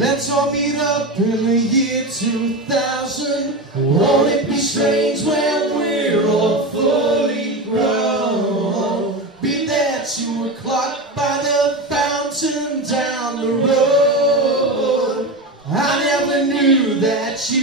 Let's all meet up in the year 2000. Won't it be strange when we're all fully grown? Be there two o'clock by the fountain down the road. I never knew that you.